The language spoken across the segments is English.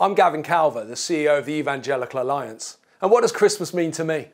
I'm Gavin Calver, the CEO of the Evangelical Alliance. And what does Christmas mean to me?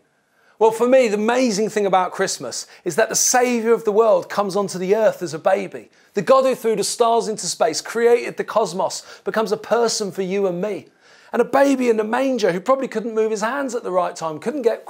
Well, for me, the amazing thing about Christmas is that the Saviour of the world comes onto the earth as a baby. The God who threw the stars into space, created the cosmos, becomes a person for you and me. And a baby in a manger who probably couldn't move his hands at the right time, couldn't get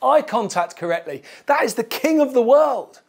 eye contact correctly. That is the King of the world.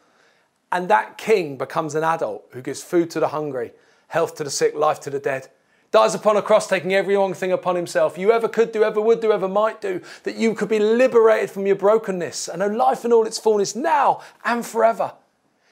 And that King becomes an adult who gives food to the hungry, health to the sick, life to the dead dies upon a cross, taking every wrong thing upon himself. You ever could do, ever would do, ever might do, that you could be liberated from your brokenness and know life in all its fullness now and forever.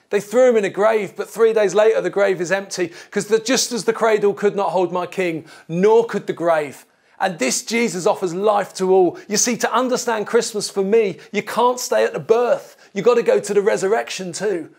They threw him in a grave, but three days later the grave is empty because just as the cradle could not hold my king, nor could the grave. And this Jesus offers life to all. You see, to understand Christmas for me, you can't stay at the birth. You've got to go to the resurrection too.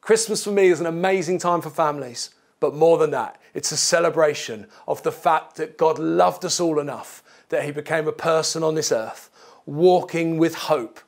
Christmas for me is an amazing time for families. But more than that, it's a celebration of the fact that God loved us all enough that He became a person on this earth, walking with hope,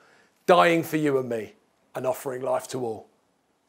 dying for you and me, and offering life to all.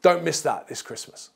Don't miss that this Christmas.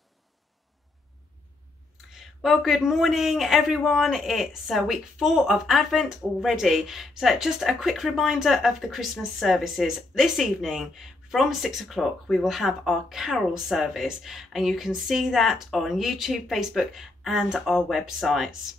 Well, good morning, everyone. It's uh, week four of Advent already. So, just a quick reminder of the Christmas services. This evening, from six o'clock, we will have our carol service, and you can see that on YouTube, Facebook, and our websites.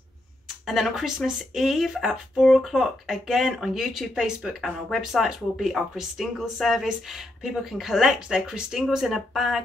And then on Christmas Eve at four o'clock, again on YouTube, Facebook, and our websites will be our Christingle service. People can collect their Christingles in a bag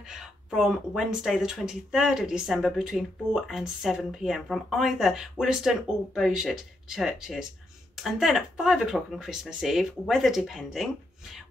from Wednesday, the 23rd of December, between 4 and 7 pm from either Wollaston or Bozeat churches. And then at five o'clock on Christmas Eve, weather depending,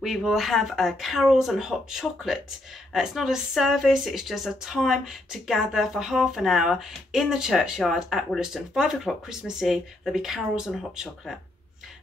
we will have uh, carols and hot chocolate. Uh, it's not a service, it's just a time to gather for half an hour in the churchyard at Wollaston. Five o'clock Christmas Eve, there'll be carols and hot chocolate.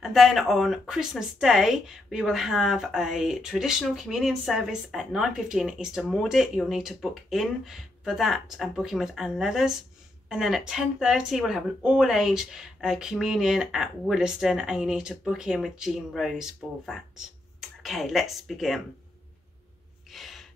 And then on Christmas Day, we will have a traditional communion service at 9.15 Easton Maudit. You'll need to book in for that and book in with Anne Leathers. And then at 10.30, we'll have an all-age uh, communion at Wollaston and you need to book in with Jean Rose for that. Okay, let's begin.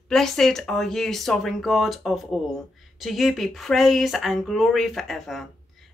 Blessed are you, sovereign God of all. To you be praise and glory forever.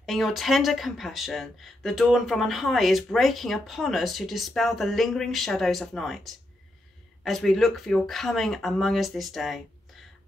In your tender compassion, the dawn from on high is breaking upon us to dispel the lingering shadows of night. As we look for your coming among us this day,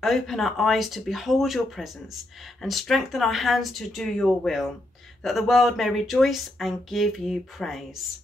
open our eyes to behold your presence and strengthen our hands to do your will, that the world may rejoice and give you praise.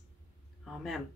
Amen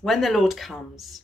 when the Lord comes.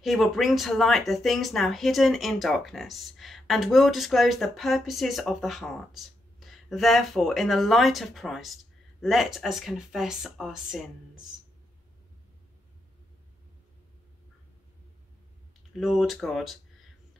He will bring to light the things now hidden in darkness and will disclose the purposes of the heart. Therefore, in the light of Christ, let us confess our sins. Lord God,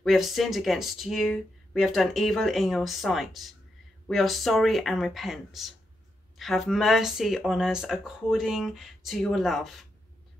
we have sinned against you, we have done evil in your sight. We are sorry and repent. Have mercy on us according to your love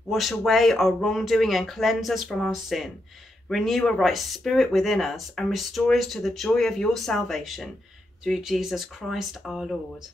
Wash away our wrongdoing and cleanse us from our sin. Renew a right spirit within us and restore us to the joy of your salvation through Jesus Christ our Lord.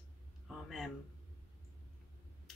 Amen.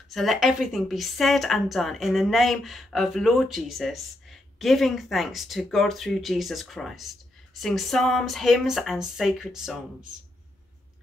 So let everything be said and done in the name of Lord Jesus, giving thanks to God through Jesus Christ. Sing psalms, hymns, and sacred songs.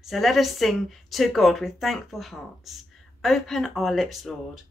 So let us sing to God with thankful hearts. Open our lips, Lord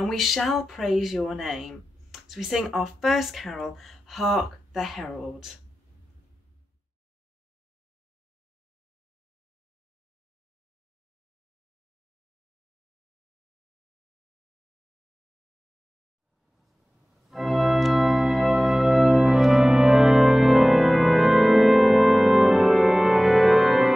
and we shall praise your name. So we sing our first carol, Hark the Herald.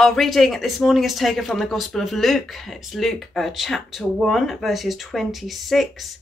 Our reading this morning is taken from the Gospel of Luke. It's Luke uh, chapter 1, verses 26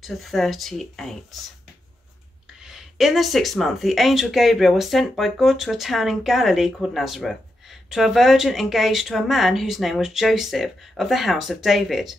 to 38. In the sixth month, the angel Gabriel was sent by God to a town in Galilee called Nazareth, to a virgin engaged to a man whose name was Joseph of the house of David.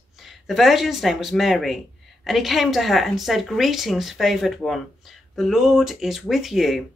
The virgin's name was Mary. And he came to her and said, Greetings, favoured one, the Lord is with you.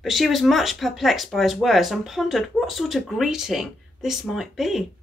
But she was much perplexed by his words and pondered what sort of greeting this might be.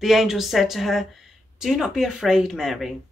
The angel said to her, Do not be afraid, Mary,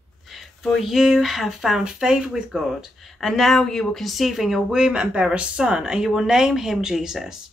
for you have found favour with God, and now you will conceive in your womb and bear a son, and you will name him Jesus.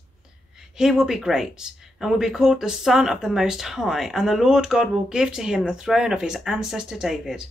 He will be great and will be called the Son of the Most High, and the Lord God will give to him the throne of his ancestor David.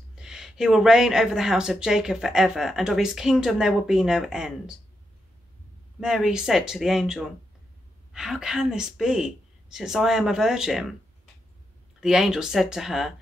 He will reign over the house of Jacob for ever, and of his kingdom there will be no end. Mary said to the angel, How can this be, since I am a virgin? The angel said to her,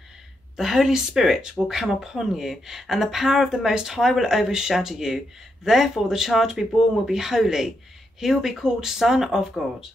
The Holy Spirit will come upon you, and the power of the Most High will overshadow you. Therefore, the child to be born will be holy. He will be called Son of God.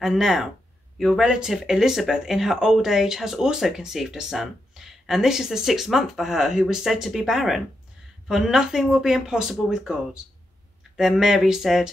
And now, your relative Elizabeth, in her old age, has also conceived a son, and this is the sixth month for her who was said to be barren. For nothing will be impossible with God. Then Mary said,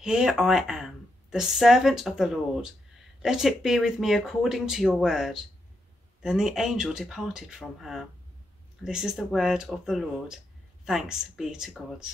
here I am, the servant of the Lord. Let it be with me according to your word. Then the angel departed from her. This is the word of the Lord. Thanks be to God.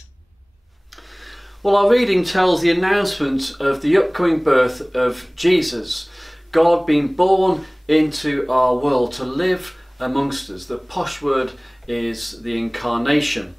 Well, our reading tells the announcement of the upcoming birth of Jesus, God being born into our world to live amongst us. The posh word is the incarnation.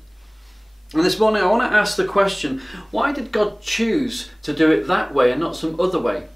And this morning I want to ask the question why did God choose to do it that way and not some other way?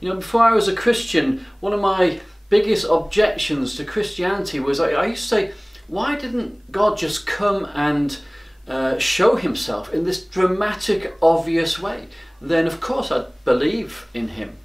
You know, before I was a Christian, one of my biggest objections to Christianity was I, I used to say, why didn't God just come and uh, show himself in this dramatic, obvious way? Then, of course, I'd believe in him.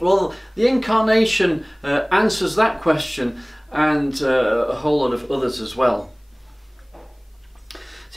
Well, the incarnation uh, answers that question and uh, a whole lot of others as well.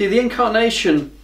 See, the incarnation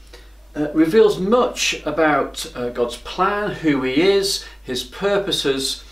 uh, reveals much about uh, God's plan, who He is, His purposes,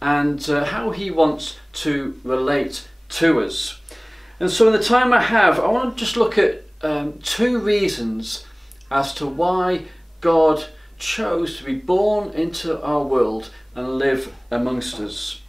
and uh, how He wants to relate to us. And so, in the time I have, I want to just look at um, two reasons as to why God chose to be born into our world and live amongst us.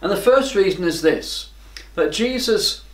And the first reason is this that Jesus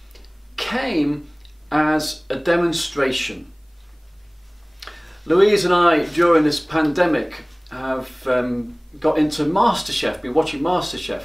came as a demonstration. Louise and I, during this pandemic, have um, got into MasterChef, been watching MasterChef.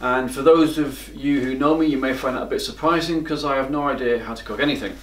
And for those of you who know me, you may find that a bit surprising because I have no idea how to cook anything.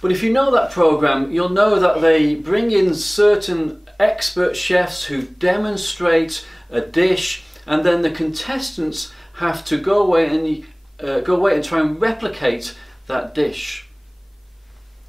But if you know that program, you'll know that they bring in certain expert chefs who demonstrate a dish, and then the contestants have to go away and uh, go away and try and replicate that dish.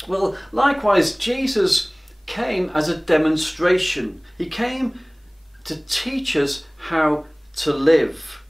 Well, likewise, Jesus came as a demonstration. He came to teach us how to live.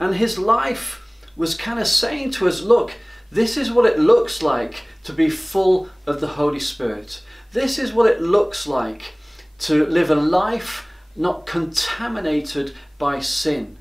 And his life was kind of saying to us, look, this is what it looks like to be full of the Holy Spirit. This is what it looks like to live a life not contaminated by sin.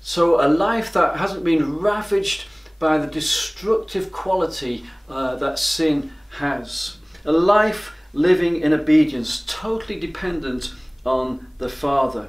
So, a life that hasn't been ravaged by the destructive quality uh, that sin has. A life living in obedience, totally dependent on the Father.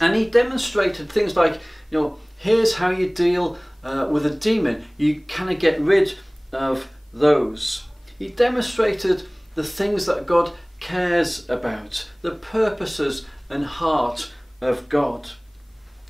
And he demonstrated things like, you know, here's how you deal uh, with a demon. You kind of get rid of those. He demonstrated the things that God cares about, the purposes and heart of God.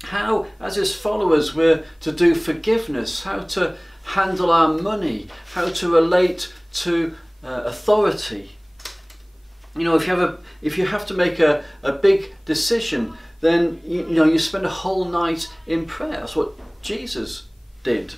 How, as his followers, we're to do forgiveness, how to handle our money, how to relate to uh, authority. You know, if you have a if you have to make a, a big decision, then you, you know you spend a whole night in prayer. That's what Jesus did.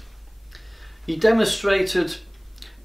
He demonstrated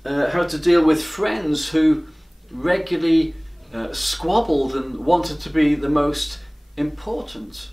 uh, how to deal with friends who regularly uh, squabbled and wanted to be the most important.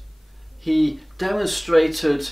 He demonstrated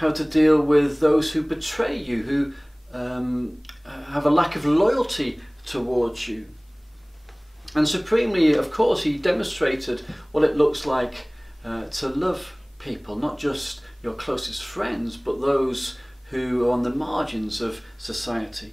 how to deal with those who betray you, who um, have a lack of loyalty towards you. And supremely, of course, he demonstrated what it looks like uh, to love people, not just your closest friends, but those who are on the margins of society.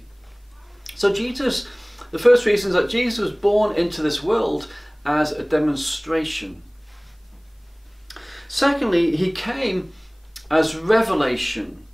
So, Jesus, the first reason is that Jesus was born into this world as a demonstration. Secondly, he came as revelation.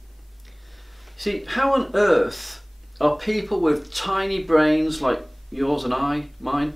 See, how on earth are people with tiny brains like yours and I, mine,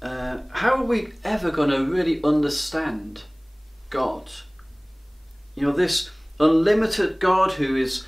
uh, how are we ever going to really understand God? You know, this unlimited God who is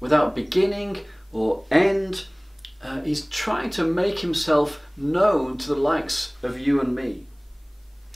without beginning or end, uh, he's trying to make himself known to the likes of you and me.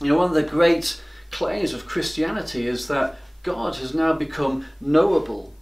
You know, one of the great claims of Christianity is that God has now become knowable.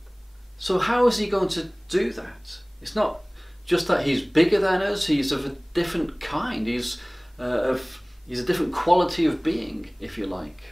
So, how is he going to do that? It's not just that he's bigger than us, he's of a different kind, he's, uh, of, he's a different quality of being, if you like.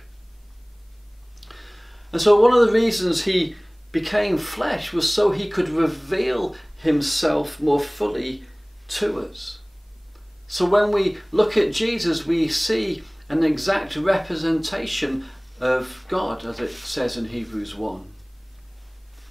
And so, one of the reasons he became flesh was so he could reveal himself more fully to us. So when we look at Jesus, we see an exact representation of God, as it says in Hebrews 1.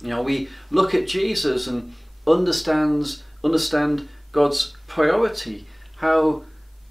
You know, we look at Jesus and understands understand God's priority, how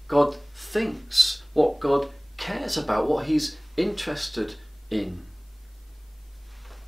God thinks, what God cares about, what he's interested in.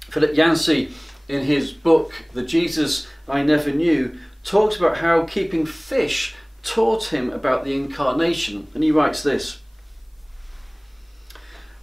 Philip Yancey, in his book, The Jesus I Never Knew, talks about how keeping fish taught him about the incarnation. And he writes this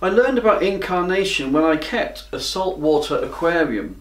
I learned about incarnation when I kept a saltwater aquarium.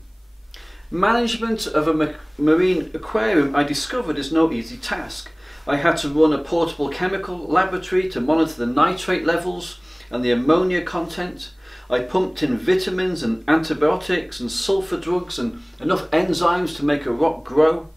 Management of a marine aquarium, I discovered, is no easy task. I had to run a portable chemical laboratory to monitor the nitrate levels and the ammonia content. I pumped in vitamins and antibiotics and sulfa drugs and enough enzymes to make a rock grow.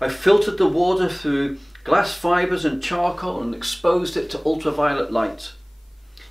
I filtered the water through glass fibres and charcoal and exposed it to ultraviolet light.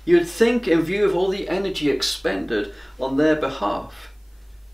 You'd think, in view of all the energy expended on their behalf,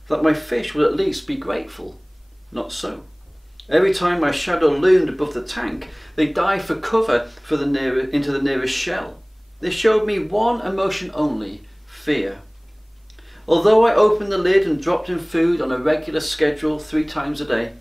that my fish would at least be grateful. Not so. Every time my shadow loomed above the tank, they dived for cover for the into the nearest shell. They showed me one emotion only fear. Although I opened the lid and dropped in food on a regular schedule three times a day,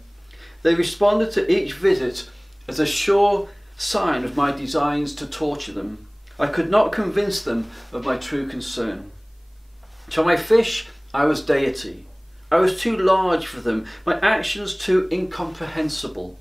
they responded to each visit as a sure sign of my designs to torture them. I could not convince them of my true concern. To my fish, I was deity. I was too large for them, my actions too incomprehensible.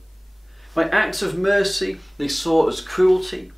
My acts of mercy they saw as cruelty.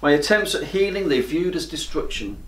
My attempts at healing they viewed as destruction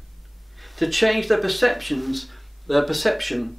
to change their perceptions, their perception,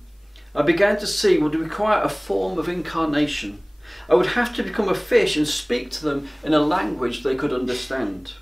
I began to see would require a form of incarnation. I would have to become a fish and speak to them in a language they could understand.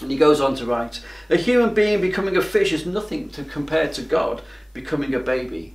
And he goes on to write, a human being becoming a fish is nothing to compare to God becoming a baby.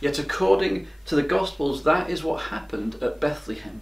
Yet according to the Gospels, that is what happened at Bethlehem.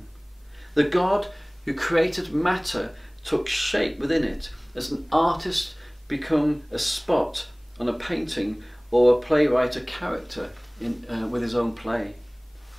The God who created matter took shape within it as an artist become a spot on a painting or a playwright a character in, uh, with his own play.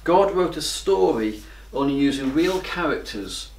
God wrote a story only using real characters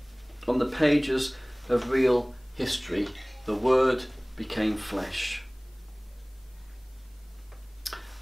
on the pages of real history. The Word became flesh.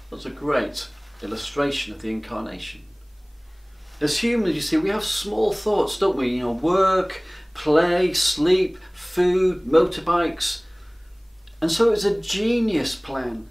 That's a great illustration of the incarnation. As humans, you see, we have small thoughts, don't we? You know, work, play, sleep, food, motorbikes, and so it was a genius plan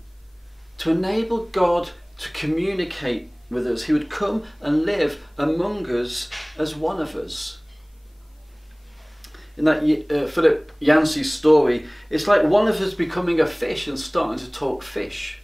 to enable God to communicate with us. He would come and live among us as one of us. In that uh, Philip Yancey story, it's like one of us becoming a fish and starting to talk fish.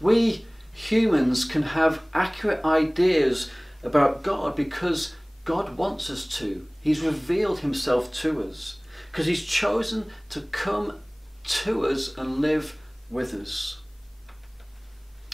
We humans can have accurate ideas about God because God wants us to. He's revealed himself to us because he's chosen to come to us and live with us.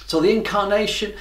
So the incarnation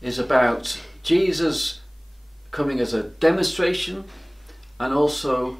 is about Jesus coming as a demonstration and also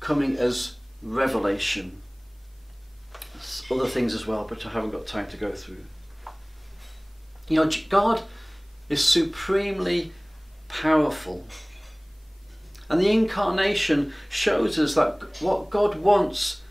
coming as revelation. There's other things as well, but I haven't got time to go through. You know, God is supremely powerful. And the incarnation shows us that what God wants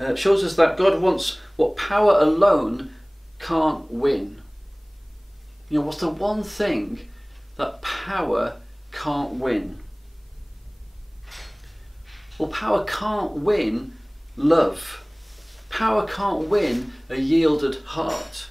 uh, shows us that God wants what power alone can't win. You know, what's the one thing that power can't win? Well, power can't win love. Power can't win a yielded heart.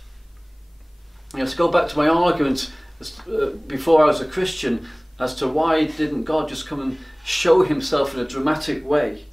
You know, to go back to my argument uh, before I was a Christian as to why didn't God just come and show himself in a dramatic way?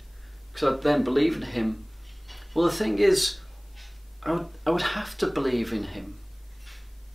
Because I'd then believe in him. Well, the thing is, I would, I would have to believe in him.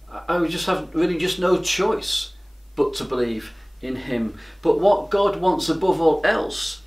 I would just have really just no choice but to believe in him. But what God wants above all else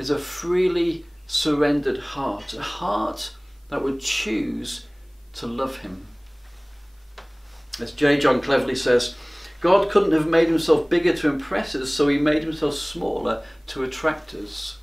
is a freely surrendered heart, a heart that would choose to love him. As J. John Cleverly says, God couldn't have made himself bigger to impress us, so he made himself smaller to attract us.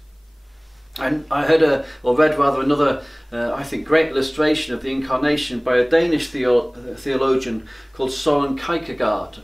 And I heard a, or read rather another, uh, I think, great illustration of the incarnation by a Danish theo- theologian called Soren Kierkegaard.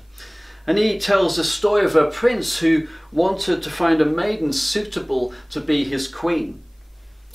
And he tells the story of a prince who wanted to find a maiden suitable to be his queen.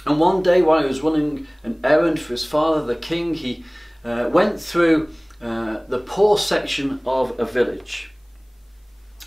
And one day, while he was running an errand for his father, the king, he uh, went through uh, the poor section of a village.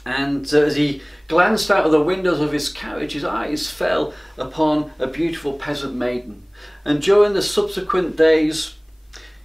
And uh, as he glanced out of the windows of his carriage, his eyes fell upon a beautiful peasant maiden. And during the subsequent days,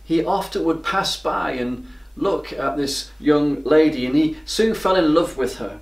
he often would pass by and look at this young lady, and he soon fell in love with her.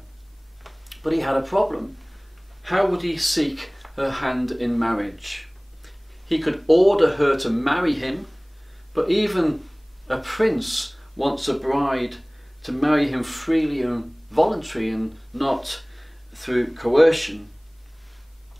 But he had a problem. How would he seek her hand in marriage? He could order her to marry him, but even a prince wants a bride to marry him freely and voluntary and not through coercion.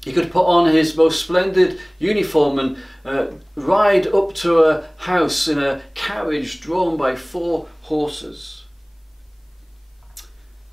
He could put on his most splendid uniform and uh, ride up to a house in a carriage drawn by four horses.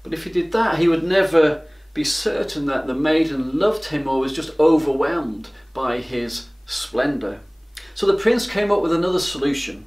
But if he did that, he would never be certain that the maiden loved him or was just overwhelmed by his splendour. So the prince came up with another solution.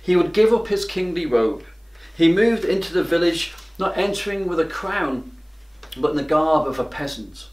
He would give up his kingly robe. He moved into the village, not entering with a crown, but in the garb of a peasant.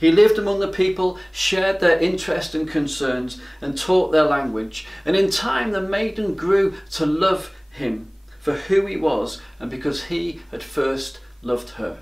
He lived among the people, shared their interests and concerns, and taught their language. And in time, the maiden grew to love him for who he was and because he had first loved her.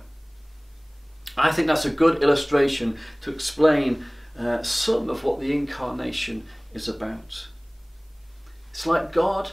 I think that's a good illustration to explain uh, some of what the incarnation is about. It's like God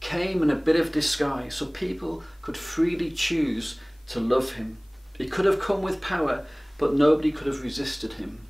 came in a bit of disguise so people could freely choose to love him. He could have come with power, but nobody could have resisted him.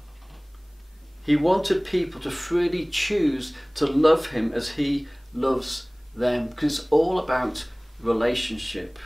He wanted people to freely choose to love him as he loves them because it's all about relationship.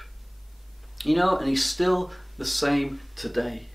You know, and he's still the same today.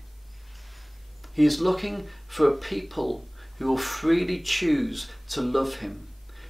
He is looking for a people who will freely choose to love him,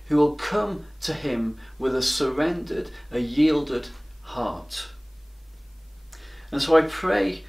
who will come to him with a surrendered, a yielded heart. And so I pray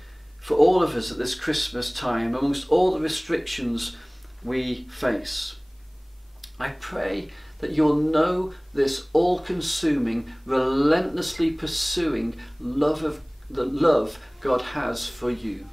for all of us at this Christmas time, amongst all the restrictions we face. I pray that you'll know this all consuming, relentlessly pursuing love of the love God has for you.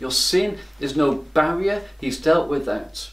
Your sin is no barrier, He's dealt with that.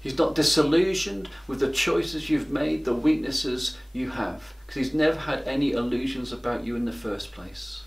He's not disillusioned with the choices you've made, the weaknesses you have, because He's never had any illusions about you in the first place.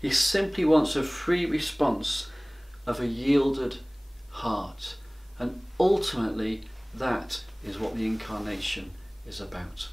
He simply wants a free response of a yielded heart. And ultimately, that is what the incarnation is about.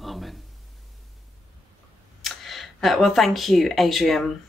Amen. Uh, well, thank you, Adrian.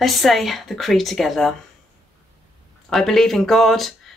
Let's say the Creed together. I believe in God,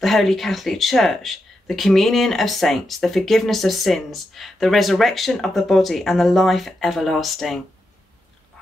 the Holy Catholic Church, the communion of saints, the forgiveness of sins, the resurrection of the body, and the life everlasting.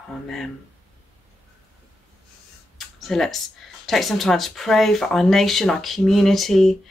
Amen. So let's take some time to pray for our nation, our community,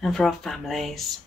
and for our families.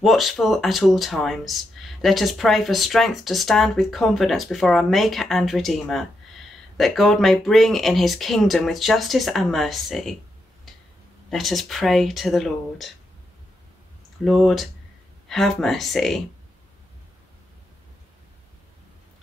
Watchful at all times, let us pray for strength to stand with confidence before our Maker and Redeemer, that God may bring in his kingdom with justice and mercy. Let us pray to the Lord. Lord, have mercy.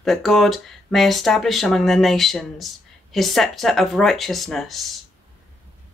That God may establish among the nations his sceptre of righteousness.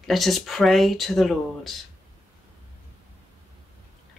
Let us pray to the Lord.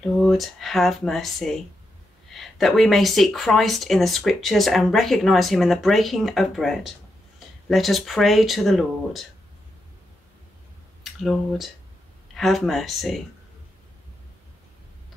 Lord, have mercy. That we may seek Christ in the scriptures and recognize him in the breaking of bread. Let us pray to the Lord. Lord, have mercy.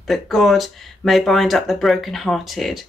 That God may bind up the broken-hearted,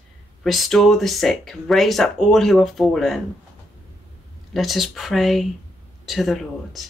restore the sick, raise up all who are fallen. Let us pray to the Lord.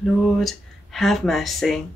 Lord, have mercy.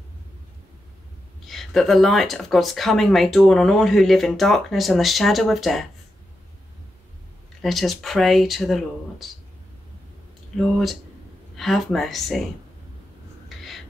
That the light of God's coming may dawn on all who live in darkness and the shadow of death. Let us pray to the Lord. Lord, have mercy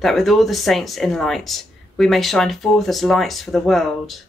that with all the saints in light we may shine forth as lights for the world.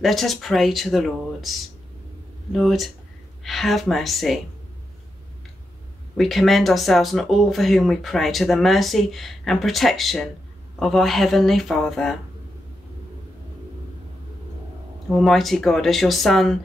Let us pray to the Lord. Lord, have mercy. We commend ourselves and all for whom we pray to the mercy and protection of our Heavenly Father. Almighty God, as your Son,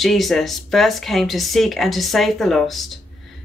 Jesus, first came to seek and to save the lost,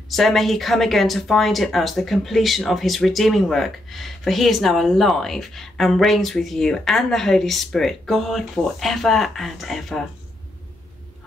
so may he come again to find in us the completion of his redeeming work, for he is now alive and reigns with you and the Holy Spirit, God for ever and ever.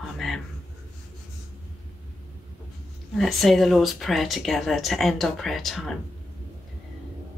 Amen. Let's say the Lord's Prayer together to end our prayer time.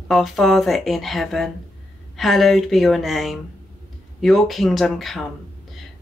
Our Father in heaven, hallowed be your name. Your kingdom come,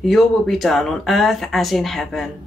your will be done on earth as in heaven.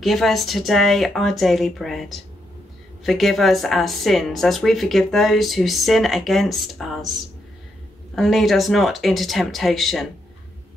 Give us today our daily bread. Forgive us our sins as we forgive those who sin against us. And lead us not into temptation,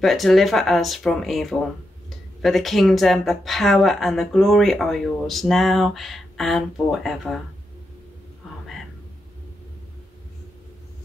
but deliver us from evil. For the kingdom, the power, and the glory are yours now and forever. Amen.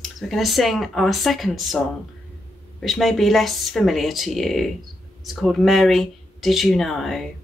So we're going to sing our second song, which may be less familiar to you. It's called Mary, Did You Know?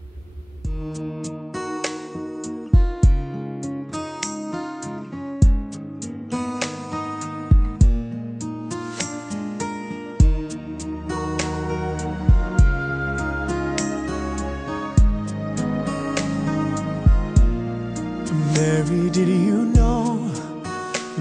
Mary, did you know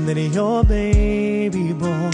that your baby boy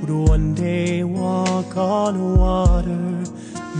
would one day walk on water?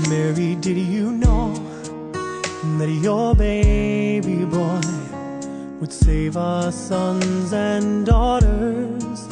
Mary, did you know that your baby boy would save our sons and daughters?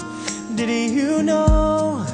Did you know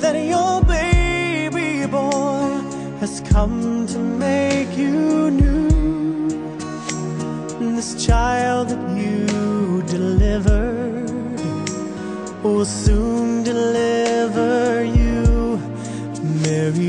that your baby boy has come to make you new? This child that you delivered will soon deliver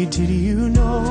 did you know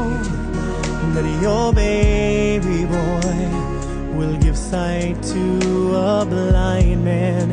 that your baby boy will give sight to a blind man?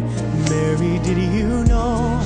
Mary, did you know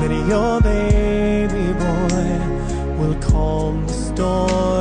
that your baby boy will calm the storm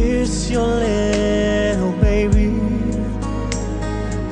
kiss your little baby,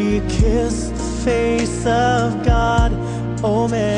you kiss the face of God. Oh, Mary,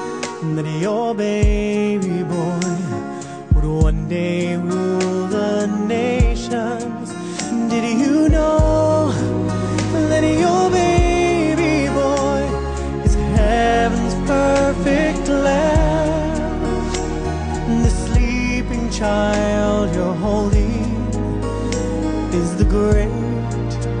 is the great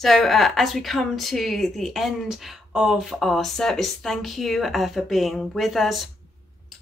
So, uh, as we come to the end of our service, thank you uh, for being with us.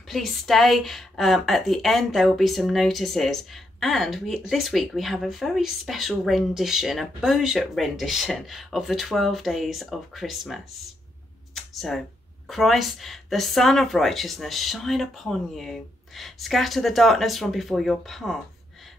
Please stay. Um, at the end, there will be some notices. And we this week we have a very special rendition, a Bozeat rendition of the 12 days of Christmas. So, Christ, the Sun of Righteousness, shine upon you, scatter the darkness from before your path,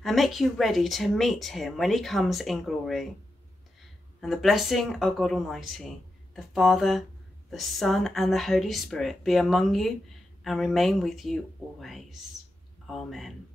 and make you ready to meet him when he comes in glory. And the blessing of God Almighty, the Father, the Son, and the Holy Spirit be among you and remain with you always. Amen.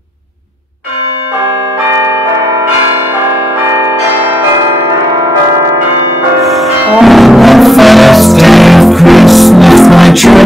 first day of Christmas, my true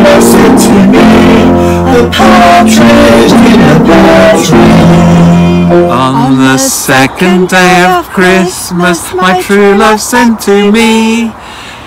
a partridge in a pear tree. On the second day of Christmas, my true love sent to me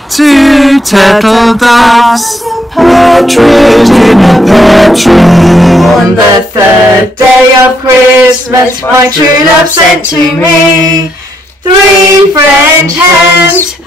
two turtle doves. Partridge in a pear tree. On the third day of Christmas, my true love sent to me three French hens.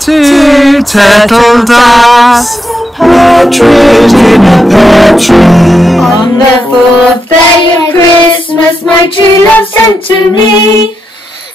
Two turtle doves. Partridge in a pear tree. On the fourth day of Christmas, my true love sent to me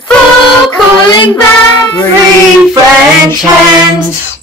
four calling back Three French hens.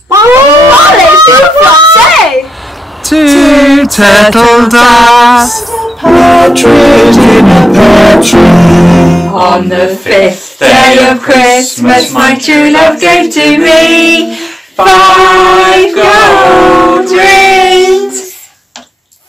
Two turtle doves. Partridge in a pear tree. On the fifth day of Christmas, my true love gave to me five gold rings.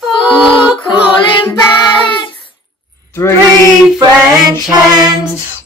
four calling back Three French hens.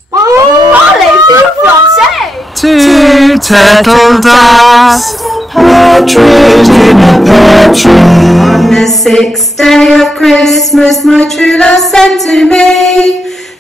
Two turtle doves. Partridge in a pear tree. On the sixth day of Christmas, my true love sent to me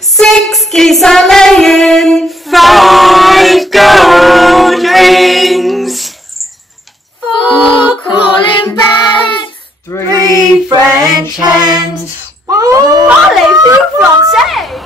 six geese are laying, five gold rings, French hens.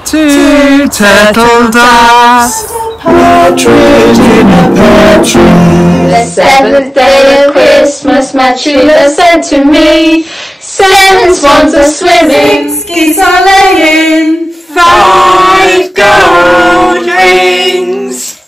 Two turtle doves. Partridge in a pear tree. The seventh day of Christmas, my true love sent to me seven swans are swimming. Six geese are laying, five gold rings,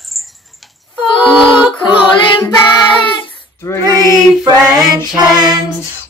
Four calling back three French hens.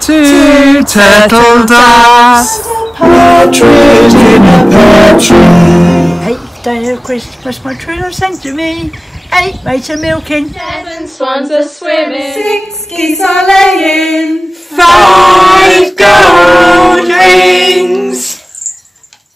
Two turtle doves. Partridge in a pear tree. Eighth day of Christmas, my true love sent to me eight mates of milking. seven swans are swimming. Six geese are laying, five gold rings,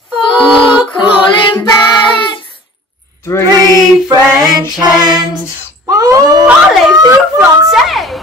Four calling back three French hens.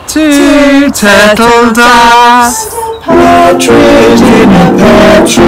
Two turtle doves. Partridge in a pear tree.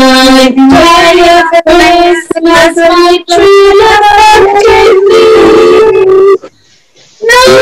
Ninth day of Christmas, my true love to me. Nine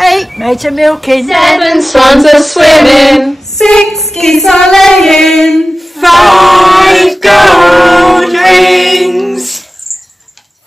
Eight mates of milking. Seven swans are swimming. Six geese are laying, five gold rings,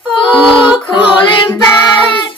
Four calling back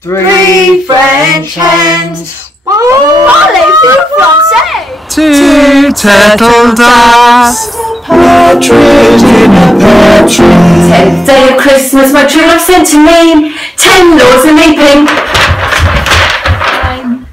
Three French hens. Parlez vous français? Two turtle doves. Partridge in a pear tree. Tenth day of Christmas, my true love sent to me. Ten lords are leaping.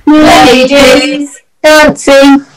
Ladies dancing.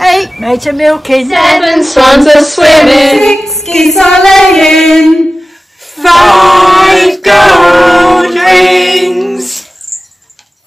Eight maids are milking. Seven swans are swimming. Six geese are laying. Five gold rings.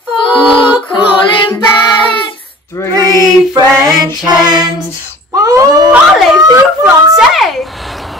Four calling bells. Three French hens. Parlez vous français?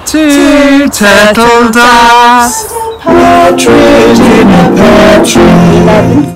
Two turtle doves. Partridge in a pear tree.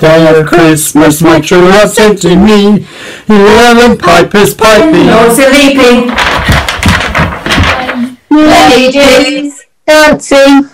Eleventh Christmas, my true love sent to me. Eleven pipers piping. Lords are leaping. Ladies dancing.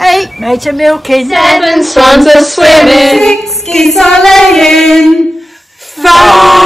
Eight maids are milking. Seven swans are swimming. Six geese are laying. Five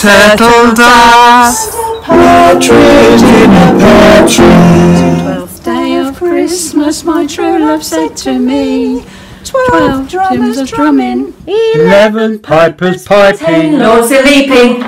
turtle doves. Partridge in a pear tree. Twelfth day of Christmas, my true love said to me. Twelve drummers drumming. Eleven pipers piping. Lords are leaping.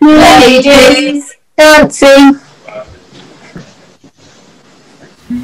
Ladies dancing.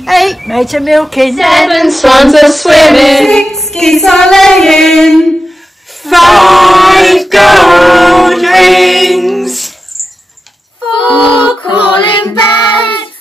Eight maids are milking. Seven swans are swimming. Six geese are laying. Five gold rings. Four calling bells.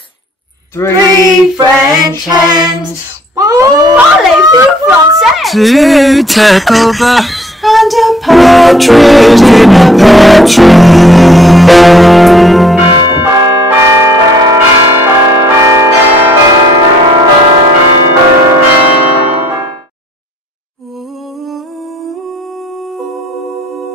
Three French hens. Parlez vous français? Two turtle doves. And a Partridge in a pear tree.